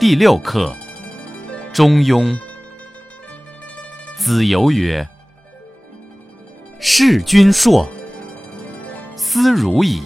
第六课《中庸》。子游曰：“事君硕，斯如矣；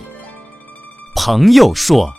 朋友硕，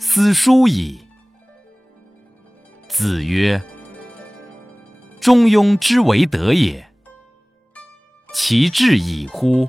斯疏矣。”子曰：“中庸之为德也。其志矣乎！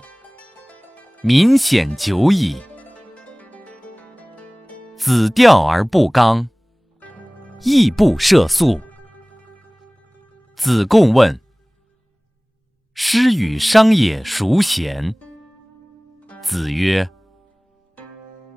民显久矣。子钓而不刚，亦不涉宿。”子贡问：“师与商也孰贤？”子曰：“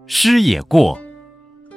师也过，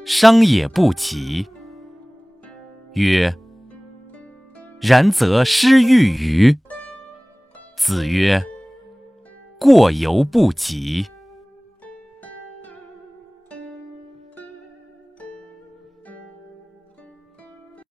商也不及。”曰：“然则师欲与？”子曰：“过犹不及。”